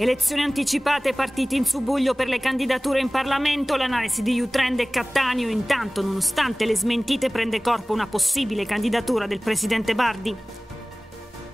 Elezioni anticipate, partiti in subuglio per le candidature in Parlamento, l'analisi di Utrend e Cattaneo. Intanto, nonostante le smentite, prende corpo una possibile candidatura del presidente Bardi.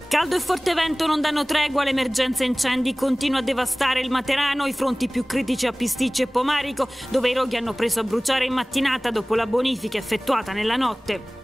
Caldo e forte vento non danno tregua, l'emergenza incendi continua a devastare il Materano, i fronti più critici a Pisticci e Pomarico, dove i roghi hanno preso a bruciare in mattinata dopo la bonifica effettuata nella notte.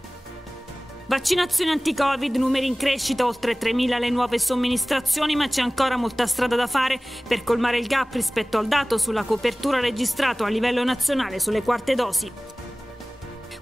Vaccinazioni anti-Covid, numeri in crescita, oltre 3.000 le nuove somministrazioni, ma c'è ancora molta strada da fare per colmare il gap rispetto al dato sulla copertura registrato a livello nazionale sulle quarte dosi.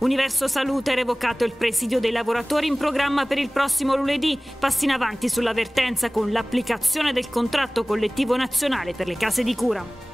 Universo Salute ha revocato il presidio dei lavoratori in programma per il prossimo lunedì. Passi in avanti sull'avvertenza con l'applicazione del contratto collettivo nazionale per le case di cura.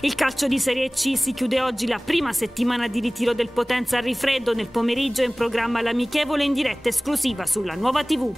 Il calcio di Serie C si chiude oggi la prima settimana di ritiro del Potenza al rifreddo. Nel pomeriggio in programma l'amichevole in diretta esclusiva sulla nuova TV.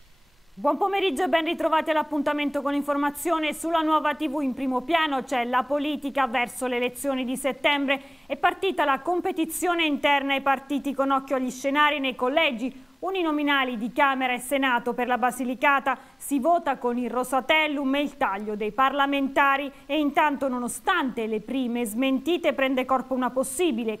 Buon pomeriggio e ben ritrovati all'appuntamento con l'informazione sulla nuova TV. In primo piano c'è la politica verso le elezioni di settembre. È partita la competizione interna ai partiti con occhio agli scenari nei collegi uninominali di Camera e Senato per la Basilicata si vota con il Rosatellum e il taglio dei parlamentari e intanto nonostante le prime smentite prende corpo una possibile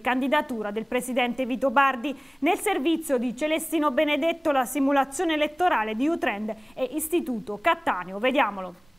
candidatura del presidente Vito Bardi nel servizio di Celestino Benedetto la simulazione elettorale di Utrend e Istituto Cattaneo. Vediamolo.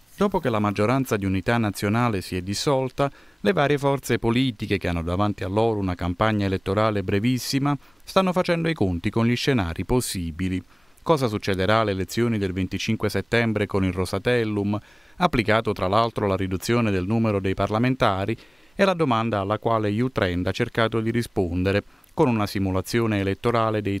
Dopo che la maggioranza di unità nazionale si è dissolta, le varie forze politiche che hanno davanti a loro una campagna elettorale brevissima stanno facendo i conti con gli scenari possibili. Cosa succederà alle elezioni del 25 settembre con il Rosatellum, applicato tra l'altro la riduzione del numero dei parlamentari, è la domanda alla quale U-Trend ha cercato di rispondere con una simulazione elettorale dei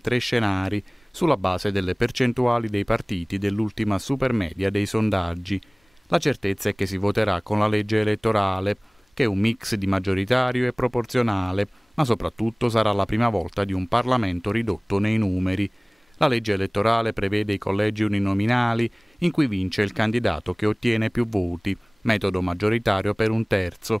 tre scenari sulla base delle percentuali dei partiti dell'ultima supermedia dei sondaggi la certezza è che si voterà con la legge elettorale, che è un mix di maggioritario e proporzionale, ma soprattutto sarà la prima volta di un Parlamento ridotto nei numeri. La legge elettorale prevede i collegi uninominali in cui vince il candidato che ottiene più voti, metodo maggioritario per un terzo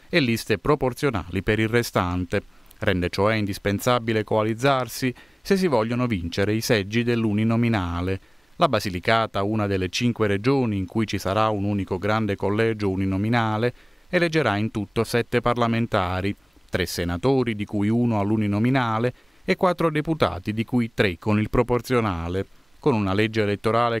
e liste proporzionali per il restante. Rende cioè indispensabile coalizzarsi se si vogliono vincere i seggi dell'uninominale. La Basilicata, una delle cinque regioni in cui ci sarà un unico grande collegio uninominale, eleggerà in tutto sette parlamentari, tre senatori di cui uno all'uninominale e quattro deputati di cui tre con il proporzionale, con una legge elettorale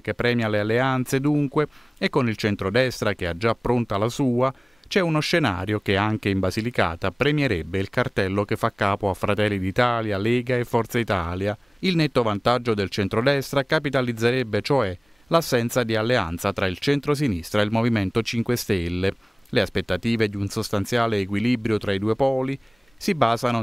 che premia le alleanze dunque e con il centrodestra che ha già pronta la sua, c'è uno scenario che anche in Basilicata premierebbe il cartello che fa capo a Fratelli d'Italia, Lega e Forza Italia. Il netto vantaggio del centrodestra capitalizzerebbe cioè l'assenza di alleanza tra il centro-sinistra e il Movimento 5 Stelle. Le aspettative di un sostanziale equilibrio tra i due poli si basano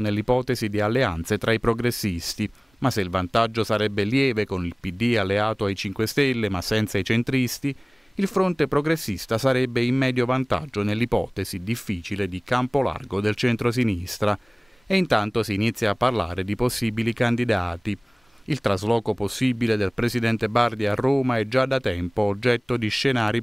nell'ipotesi di alleanze tra i progressisti, ma se il vantaggio sarebbe lieve con il PD alleato ai 5 Stelle ma senza i centristi, il fronte progressista sarebbe in medio vantaggio nell'ipotesi difficile di campo largo del centro-sinistra e intanto si inizia a parlare di possibili candidati. Il trasloco possibile del presidente Bardi a Roma è già da tempo oggetto di scenari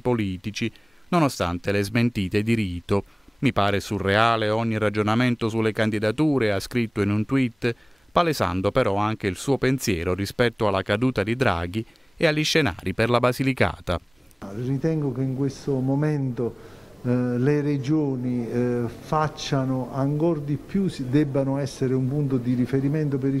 politici, nonostante le smentite di rito. Mi pare surreale ogni ragionamento sulle candidature, ha scritto in un tweet, palesando però anche il suo pensiero rispetto alla caduta di Draghi e agli scenari per la Basilicata. Ritengo che in questo momento eh, le regioni eh, facciano ancora di più, debbano essere un punto di riferimento per i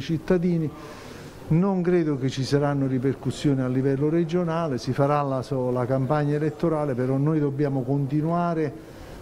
cittadini. Non credo che ci saranno ripercussioni a livello regionale, si farà la, la campagna elettorale, però noi dobbiamo continuare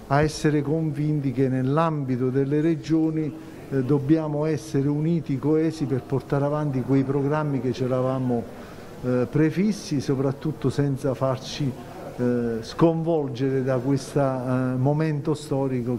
a essere convinti che nell'ambito delle regioni eh, dobbiamo essere uniti, coesi per portare avanti quei programmi che ci eravamo eh, prefissi, soprattutto senza farci eh, sconvolgere da questo eh, momento storico.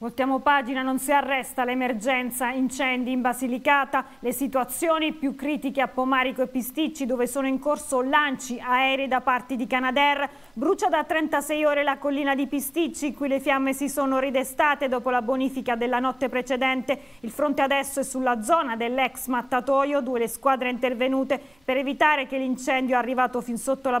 Voltiamo pagina, non si arresta l'emergenza incendi in Basilicata, le situazioni più critiche a Pomarico e Pisticci dove sono in corso lanci aerei da parte di Canadair. Brucia da 36 ore la collina di Pisticci, qui le fiamme si sono ridestate dopo la bonifica della notte precedente. Il fronte adesso è sulla zona dell'ex mattatoio, due le squadre intervenute per evitare che l'incendio arrivato fin sotto la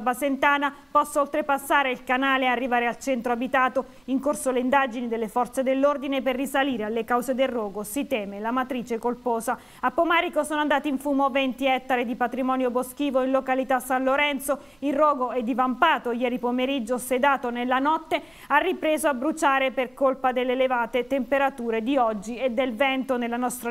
Basentana possa oltrepassare il canale e arrivare al centro abitato. In corso le indagini delle forze dell'ordine dell'ordine per risalire alle cause del rogo, si teme la matrice colposa. A Pomarico sono andati in fumo 20 ettari di patrimonio boschivo in località San Lorenzo, il rogo è divampato ieri pomeriggio, sedato nella notte, ha ripreso a bruciare per colpa delle elevate temperature di oggi e del vento nella nostra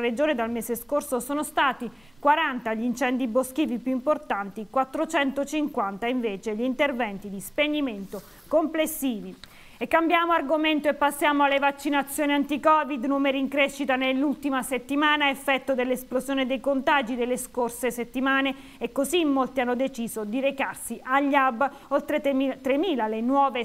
regione dal mese scorso sono stati 40 gli incendi boschivi più importanti, 450 invece gli interventi di spegnimento complessivi. E cambiamo argomento e passiamo alle vaccinazioni anti-Covid, numeri in crescita nell'ultima settimana, effetto dell'esplosione dei contagi delle scorse settimane e così molti hanno deciso di recarsi agli hub, oltre 3.000 le nuove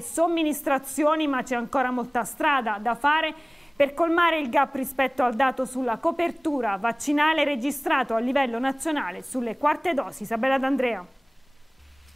somministrazioni, ma c'è ancora molta strada da fare per colmare il gap rispetto al dato sulla copertura vaccinale registrato a livello nazionale sulle quarte dosi. Isabella D'Andrea.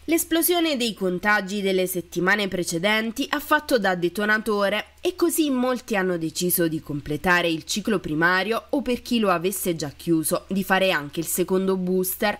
L'esplosione dei contagi delle settimane precedenti ha fatto da detonatore e così molti hanno deciso di completare il ciclo primario o per chi lo avesse già chiuso di fare anche il secondo booster.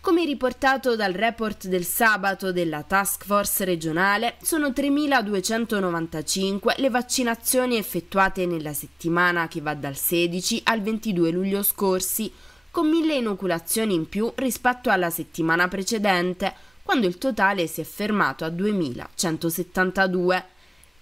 Come riportato dal report del sabato della task force regionale, sono 3.295 le vaccinazioni effettuate nella settimana che va dal 16 al 22 luglio scorsi, con 1.000 inoculazioni in più rispetto alla settimana precedente, quando il totale si è fermato a 2.172.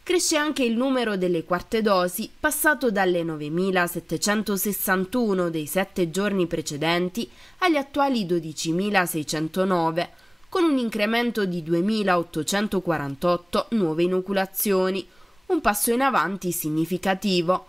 Cresce anche il numero delle quarte dosi, passato dalle 9.761 dei sette giorni precedenti agli attuali 12.609, con un incremento di 2.848 nuove inoculazioni, un passo in avanti significativo.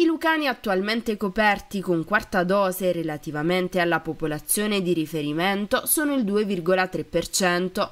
I lucani attualmente coperti con quarta dose relativamente alla popolazione di riferimento sono il 2,3%,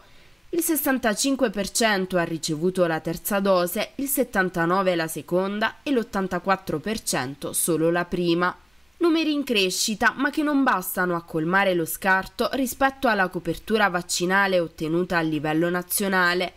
il 65% ha ricevuto la terza dose, il 79% la seconda e l'84% solo la prima. Numeri in crescita, ma che non bastano a colmare lo scarto rispetto alla copertura vaccinale ottenuta a livello nazionale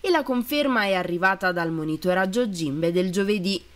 e la conferma è arrivata dal monitoraggio Gimbe del giovedì.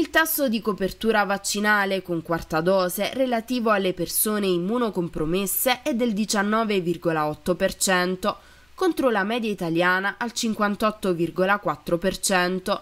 Il tasso di copertura vaccinale con quarta dose relativo alle persone immunocompromesse è del 19,8%, contro la media italiana al 58,4%.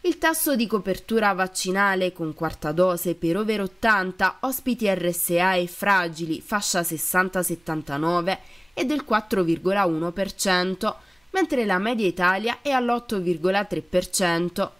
Il tasso di copertura vaccinale con quarta dose per over 80, ospiti RSA e fragili, fascia 60-79, è del 4,1%, mentre la media Italia è all'8,3%.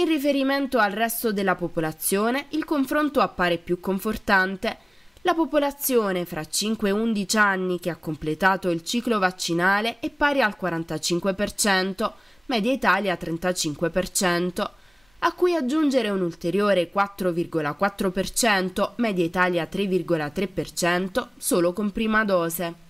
In riferimento al resto della popolazione, il confronto appare più confortante la popolazione fra 5 e 11 anni che ha completato il ciclo vaccinale è pari al 45%, media Italia 35%, a cui aggiungere un ulteriore 4,4%, media Italia 3,3%, solo con prima dose.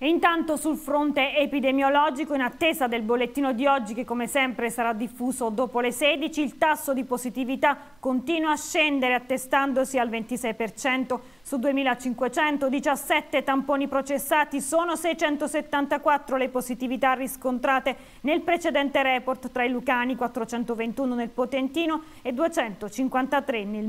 E intanto sul fronte epidemiologico, in attesa del bollettino di oggi che come sempre sarà diffuso dopo le 16, il tasso di positività continua a scendere attestandosi al 26%. Su 2.517 tamponi processati sono 674 le positività riscontrate nel precedente report tra i Lucani, 421 nel Potentino e 253 nel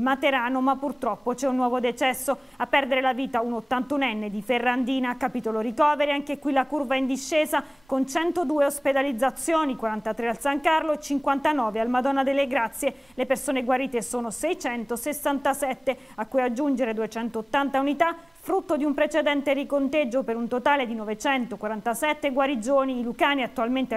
Materano, ma purtroppo c'è un nuovo decesso. A perdere la vita un 81enne di Ferrandina, capitolo ricoveri, anche qui la curva è in discesa con 102 ospedalizzazioni, 43 al San Carlo e 59 al Madonna delle Grazie. Le persone guarite sono 667, a cui aggiungere 280 80 unità, frutto di un precedente riconteggio per un totale di 947 guarigioni. I lucani attualmente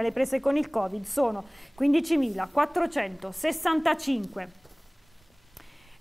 alle prese con il Covid sono 15.465.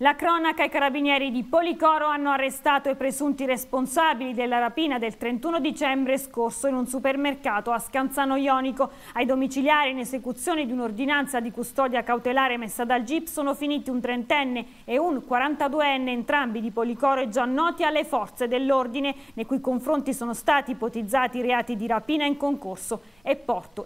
La cronaca i carabinieri di Policoro hanno arrestato i presunti responsabili della rapina del 31 dicembre scorso in un supermercato a Scanzano Ionico. Ai domiciliari in esecuzione di un'ordinanza di custodia cautelare messa dal GIP sono finiti un trentenne e un 42enne, entrambi di Policoro e già noti alle forze dell'ordine, nei cui confronti sono stati ipotizzati reati di rapina in concorso e porto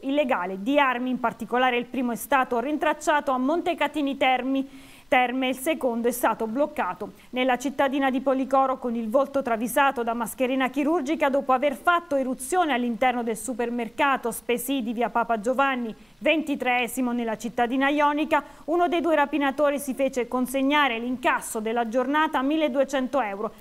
illegale di armi. In particolare il primo è stato rintracciato a Montecatini Termi Terme, il secondo è stato bloccato nella cittadina di Policoro con il volto travisato da mascherina chirurgica dopo aver fatto eruzione all'interno del supermercato Spesi di via Papa Giovanni, 23esimo nella cittadina ionica. Uno dei due rapinatori si fece consegnare l'incasso della giornata a 1200 euro,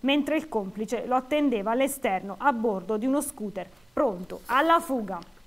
mentre il complice lo attendeva all'esterno a bordo di uno scooter pronto alla fuga.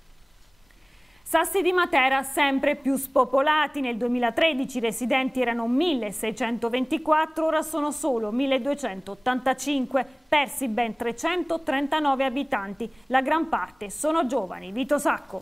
Sassi di Matera sempre più spopolati. Nel 2013 i residenti erano 1624, ora sono solo 1285, persi ben 339 abitanti. La gran parte sono giovani. Vito Sacco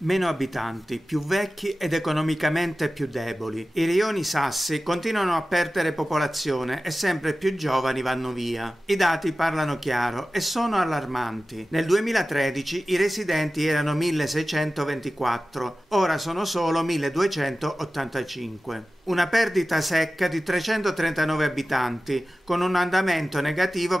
meno abitanti, più vecchi ed economicamente più deboli. I rioni sassi continuano a perdere popolazione e sempre più giovani vanno via. I dati parlano chiaro e sono allarmanti. Nel 2013 i residenti erano 1624, ora sono solo 1285 una perdita secca di 339 abitanti, con un andamento negativo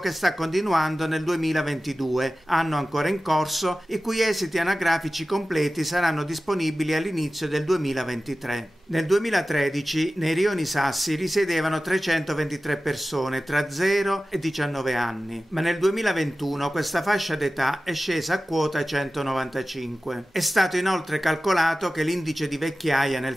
che sta continuando nel 2022, anno ancora in corso, i cui esiti anagrafici completi saranno disponibili all'inizio del 2023. Nel 2013 nei rioni Sassi risiedevano 323 persone tra 0 e 19 anni, ma nel 2021 questa fascia d'età è scesa a quota 195. È stato inoltre calcolato che l'indice di vecchiaia nel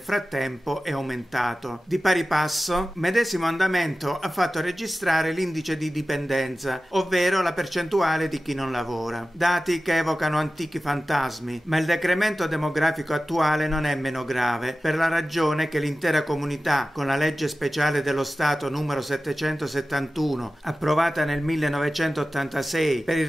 frattempo è aumentato. Di pari passo, medesimo andamento ha fatto registrare l'indice di dipendenza, ovvero la percentuale di chi non lavora. Dati che evocano antichi fantasmi, ma il decremento demografico attuale non è meno grave per la ragione ragione che l'intera comunità, con la legge speciale dello Stato numero 771, approvata nel 1986 per il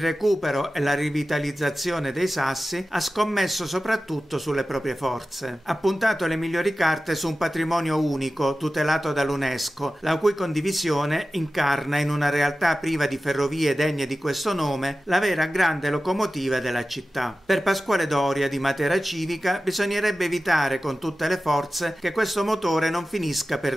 recupero e la rivitalizzazione dei sassi, ha scommesso soprattutto sulle proprie forze. Ha puntato le migliori carte su un patrimonio unico tutelato dall'UNESCO, la cui condivisione incarna in una realtà priva di ferrovie degne di questo nome la vera grande locomotiva della città. Per Pasquale Doria di Matera Civica bisognerebbe evitare con tutte le forze che questo motore non finisca per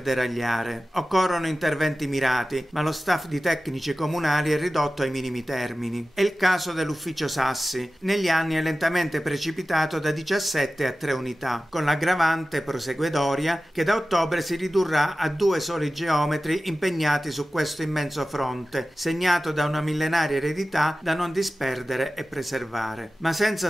deragliare. Occorrono interventi mirati, ma lo staff di tecnici comunali è ridotto ai minimi termini. È il caso dell'ufficio Sassi. Negli anni è lentamente precipitato da 17 a 3 unità, con l'aggravante, prosegue Doria, che da ottobre si ridurrà a due soli geometri impegnati su questo immenso fronte, segnato da una millenaria eredità da non disperdere e preservare. Ma senza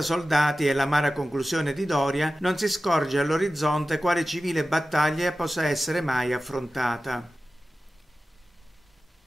soldati e l'amara conclusione di Doria non si scorge all'orizzonte quale civile civile battaglia possa essere mai affrontata.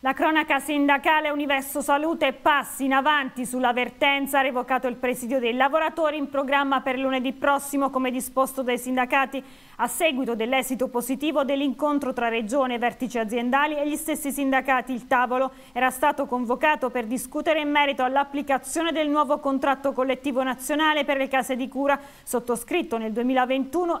La cronaca sindacale Universo Salute passi in avanti sull'avvertenza revocato il presidio dei lavoratori in programma per lunedì prossimo come disposto dai sindacati a seguito dell'esito positivo dell'incontro tra Regione, vertici aziendali e gli stessi sindacati. Il tavolo era stato convocato per discutere in merito all'applicazione del nuovo contratto collettivo nazionale per le case di cura sottoscritto nel 2021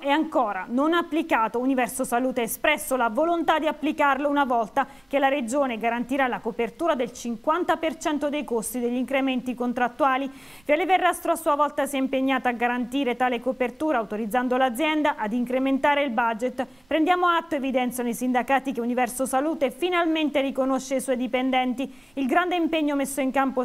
e ancora non applicato. Universo Salute ha espresso la volontà di applicarlo una volta che la Regione garantirà la copertura del 50% dei costi degli incrementi contrattuali. Viale Verrastro a sua volta si è impegnata a garantire tale copertura autorizzando l'azienda ad incrementare il budget. Prendiamo atto, evidenziano i sindacati che Universo Salute finalmente riconosce ai suoi dipendenti il grande impegno messo in campo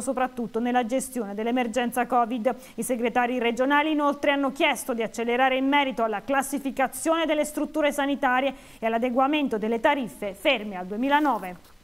soprattutto nella gestione dell'emergenza Covid. I segretari regionali inoltre hanno chiesto di accelerare in merito alla classificazione delle strutture sanitarie e all'adeguamento delle tariffe ferme al 2009.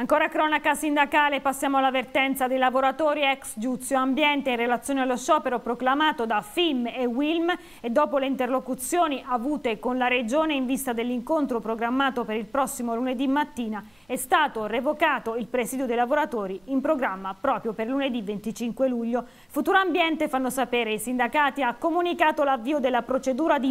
Ancora cronaca sindacale, passiamo all'avvertenza dei lavoratori ex Giuzio Ambiente in relazione allo sciopero proclamato da FIM e WILM e dopo le interlocuzioni avute con la Regione in vista dell'incontro programmato per il prossimo lunedì mattina è stato revocato il presidio dei lavoratori in programma proprio per lunedì 25 luglio. Futuro Ambiente, fanno sapere i sindacati, ha comunicato l'avvio della procedura di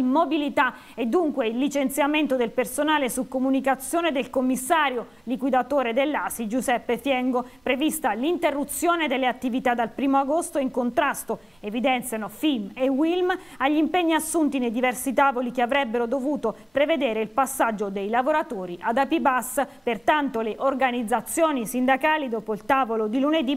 mobilità e dunque il licenziamento del personale su comunicazione del commissario liquidatore dell'ASI Giuseppe Fiengo, prevista l'interruzione delle attività dal 1 agosto in contrasto, evidenziano FIM e WILM, agli impegni assunti nei diversi tavoli che avrebbero dovuto prevedere il passaggio dei lavoratori ad Apibas, pertanto quanto le organizzazioni sindacali dopo il tavolo di lunedì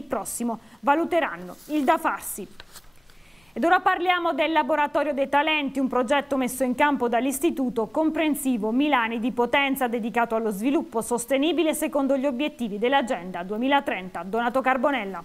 prossimo valuteranno il da farsi. Ed ora parliamo del Laboratorio dei Talenti, un progetto messo in campo dall'Istituto Comprensivo Milani di Potenza dedicato allo sviluppo sostenibile secondo gli obiettivi dell'Agenda 2030. Donato Carbonella.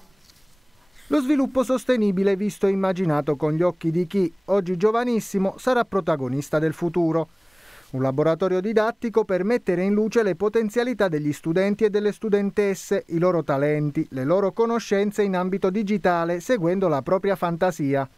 Lo sviluppo sostenibile visto e immaginato con gli occhi di chi, oggi giovanissimo, sarà protagonista del futuro un laboratorio didattico per mettere in luce le potenzialità degli studenti e delle studentesse, i loro talenti, le loro conoscenze in ambito digitale, seguendo la propria fantasia.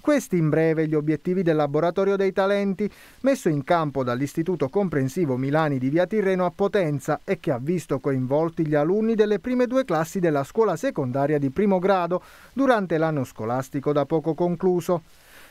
Questi in breve gli obiettivi del Laboratorio dei Talenti, messo in campo dall'Istituto Comprensivo Milani di Via Tirreno a Potenza e che ha visto coinvolti gli alunni delle prime due classi della scuola secondaria di primo grado durante l'anno scolastico da poco concluso.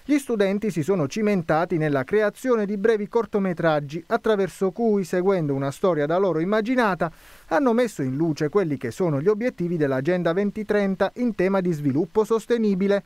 Gli studenti si sono cimentati nella creazione di brevi cortometraggi attraverso cui, seguendo una storia da loro immaginata, hanno messo in luce quelli che sono gli obiettivi dell'Agenda 2030 in tema di sviluppo sostenibile.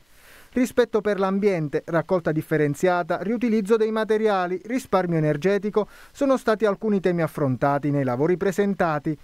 Rispetto per l'ambiente, raccolta differenziata, riutilizzo dei materiali, risparmio energetico sono stati alcuni temi affrontati nei lavori presentati.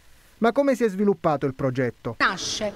Ma come si è sviluppato il progetto? Nasce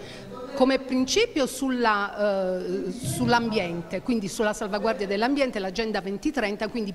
come principio eh, sull'ambiente, quindi sulla salvaguardia dell'ambiente, l'Agenda 2030, quindi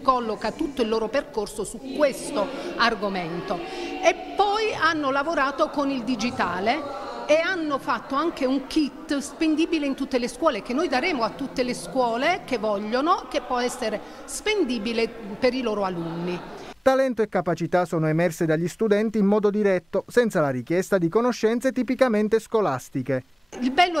colloca tutto il loro percorso su questo argomento. E poi hanno lavorato con il digitale e hanno fatto anche un kit spendibile in tutte le scuole che noi daremo a tutte le scuole che vogliono, che può essere spendibile per i loro alunni. Talento e capacità sono emerse dagli studenti in modo diretto, senza la richiesta di conoscenze tipicamente scolastiche. Il bello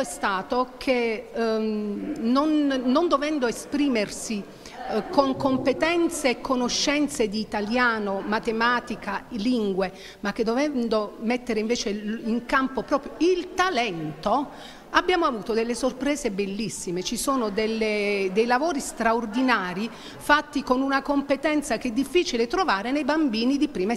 è stato che ehm, non, non dovendo esprimersi eh, con competenze e conoscenze di italiano, matematica, lingue, ma che dovendo mettere invece in campo proprio il talento, Abbiamo avuto delle sorprese bellissime, ci sono delle, dei lavori straordinari fatti con una competenza che è difficile trovare nei bambini di prima e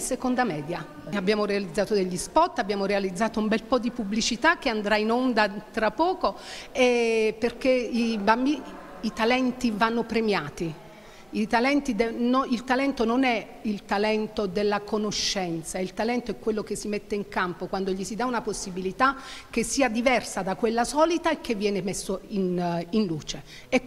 seconda media. Abbiamo realizzato degli spot, abbiamo realizzato un bel po' di pubblicità che andrà in onda tra poco eh, perché i, bambini, i talenti vanno premiati. De, no, il talento non è il talento della conoscenza, il talento è quello che si mette in campo quando gli si dà una possibilità che sia diversa da quella solita e che viene messo in, in luce. E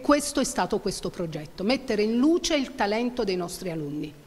questo è stato questo progetto, mettere in luce il talento dei nostri alunni.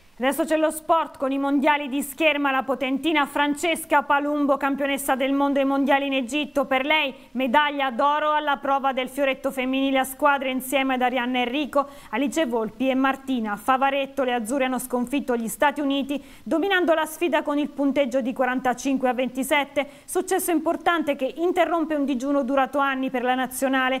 Adesso c'è lo sport con i mondiali di scherma, la potentina Francesca Palumbo, campionessa del mondo ai mondiali in Egitto. Per lei medaglia d'oro alla prova del fioretto femminile a squadre insieme ad Arianna Enrico, Alice Volpi e Martina Favaretto. Le azzurre hanno sconfitto gli Stati Uniti dominando la sfida con il punteggio di 45 a 27. Successo importante che interrompe un digiuno durato anni per la nazionale.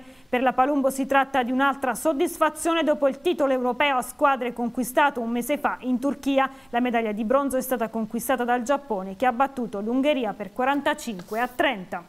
Per la Palumbo si tratta di un'altra soddisfazione dopo il titolo europeo a squadre conquistato un mese fa in Turchia. La medaglia di bronzo è stata conquistata dal Giappone che ha battuto l'Ungheria per 45 a 30.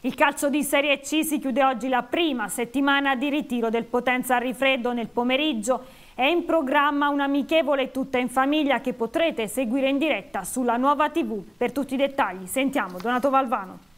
Il calcio di Serie C si chiude oggi la prima settimana di ritiro del Potenza a rifreddo nel pomeriggio. È in programma un'amichevole tutta in famiglia che potrete seguire in diretta sulla nuova TV. Per tutti i dettagli sentiamo Donato Valvano.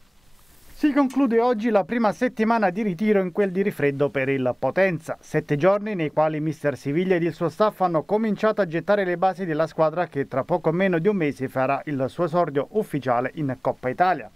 Si conclude oggi la prima settimana di ritiro in quel di rifreddo per il Potenza, sette giorni nei quali mister Siviglia ed il suo staff hanno cominciato a gettare le basi della squadra che tra poco meno di un mese farà il suo esordio ufficiale in Coppa Italia.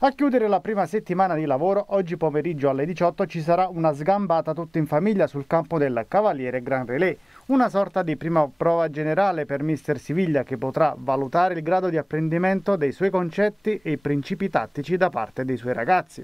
A chiudere la prima settimana di lavoro, oggi pomeriggio alle 18 ci sarà una sgambata tutta in famiglia sul campo del Cavaliere Gran Relais, una sorta di prima prova generale per mister Siviglia che potrà valutare il grado di apprendimento dei suoi concetti e i principi tattici da parte dei suoi ragazzi.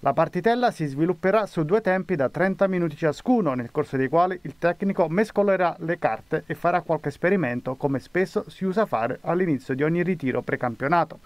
La partitella si svilupperà su due tempi da 30 minuti ciascuno, nel corso dei quali il tecnico mescolerà le carte e farà qualche esperimento, come spesso si usa fare all'inizio di ogni ritiro precampionato.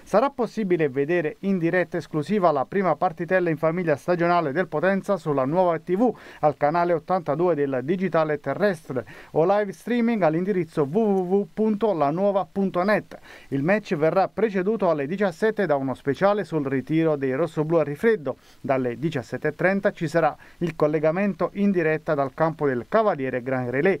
Sarà possibile vedere in diretta esclusiva la prima partitella in famiglia stagionale del Potenza sulla nuova TV al canale 82 del Digitale Terrestre o live streaming all'indirizzo www.lanuova.net. Il match verrà preceduto alle 17 da uno speciale sul ritiro dei rossoblù a rifreddo. Dalle 17.30 ci sarà il collegamento in diretta dal campo del Cavaliere Gran Relais.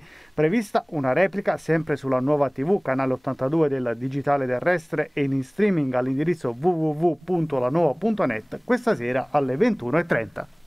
Prevista una replica sempre sulla nuova TV, canale 82 del digitale terrestre e in streaming all'indirizzo www.lanuova.net questa sera alle 21.30.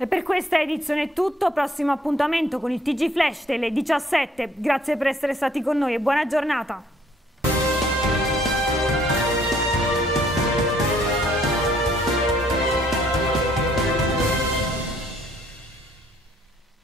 E per questa edizione è tutto, prossimo appuntamento con il TG Flash delle 17. Grazie per essere stati con noi e buona giornata.